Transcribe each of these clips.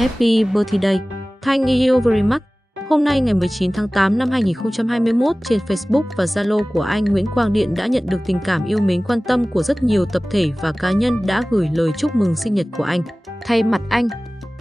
Happy birthday. Thank you very much. Hôm nay ngày 19 tháng 8 năm 2021 trên Facebook và Zalo của anh Nguyễn Quang Điện đã nhận được tình cảm yêu mến quan tâm của rất nhiều tập thể và cá nhân đã gửi lời chúc mừng sinh nhật của anh. Thay mặt anh,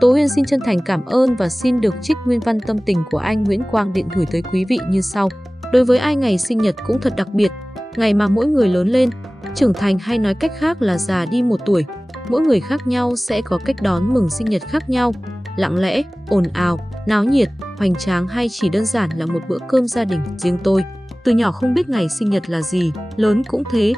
Tố Huyên xin chân thành cảm ơn và xin được trích nguyên văn tâm tình của anh Nguyễn Quang Điện gửi tới quý vị như sau. Đối với ai ngày sinh nhật cũng thật đặc biệt, ngày mà mỗi người lớn lên, trưởng thành hay nói cách khác là già đi một tuổi, mỗi người khác nhau sẽ có cách đón mừng sinh nhật khác nhau, lặng lẽ, ồn ào, náo nhiệt, hoành tráng hay chỉ đơn giản là một bữa cơm gia đình riêng tôi. Từ nhỏ không biết ngày sinh nhật là gì, lớn cũng thế,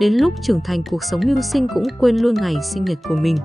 đến lúc trưởng thành cuộc sống mưu sinh cũng quên luôn ngày sinh nhật của mình.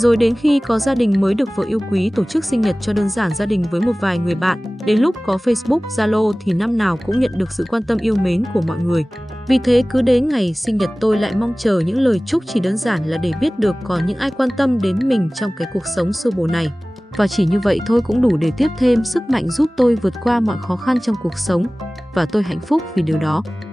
Rồi đến khi có gia đình mới được vợ yêu quý tổ chức sinh nhật cho đơn giản gia đình với một vài người bạn. Đến lúc có Facebook, Zalo thì năm nào cũng nhận được sự quan tâm yêu mến của mọi người. Vì thế cứ đến ngày sinh nhật tôi lại mong chờ những lời chúc chỉ đơn giản là để biết được còn những ai quan tâm đến mình trong cái cuộc sống xô bồ này. Và chỉ như vậy thôi cũng đủ để tiếp thêm sức mạnh giúp tôi vượt qua mọi khó khăn trong cuộc sống. Và tôi hạnh phúc vì điều đó.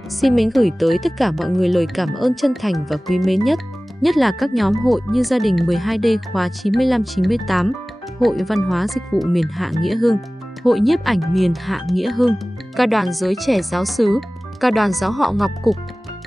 Xin mến gửi tới tất cả mọi người lời cảm ơn chân thành và quý mến nhất nhất là các nhóm hội như gia đình 12D khóa 95-98, Hội Văn hóa Dịch vụ miền Hạ Nghĩa Hưng, Hội nhiếp ảnh miền Hạ Nghĩa Hưng, ca đoàn giới trẻ giáo xứ, ca đoàn giáo họ Ngọc Cục,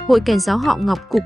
Hội kèn giáo họ Ngọc Cục,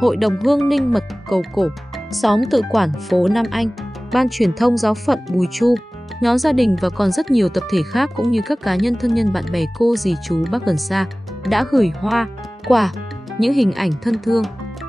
Hội đồng hương Ninh Mật Cầu Cổ, xóm tự quản phố Nam Anh, Ban truyền thông giáo phận Bùi Chu, nhóm gia đình và còn rất nhiều tập thể khác cũng như các cá nhân thân nhân bạn bè cô dì chú bác gần xa đã gửi hoa, quà, những hình ảnh thân thương,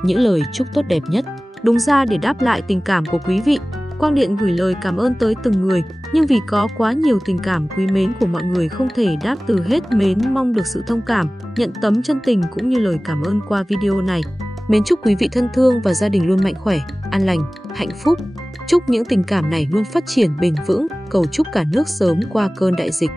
những lời chúc tốt đẹp nhất. Đúng ra để đáp lại tình cảm của quý vị, Quang Điện gửi lời cảm ơn tới từng người, nhưng vì có quá nhiều tình cảm quý mến của mọi người không thể đáp từ hết mến mong được sự thông cảm, nhận tấm chân tình cũng như lời cảm ơn qua video này. Mến chúc quý vị thân thương và gia đình luôn mạnh khỏe, an lành, hạnh phúc. Chúc những tình cảm này luôn phát triển bền vững, cầu chúc cả nước sớm qua cơn đại dịch.